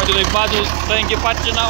Mamy tutaj padł stęgie, patrzcie na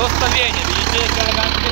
rozstawienie, widzicie jak eleganckie?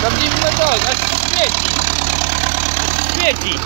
Prawdziwy metod, aż świeci. Aż świeci.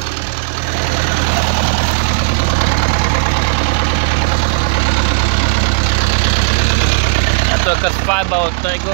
A to jakaś farba od tego.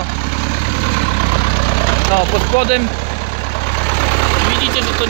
No, pod spodem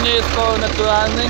nie jest kolor naturalny.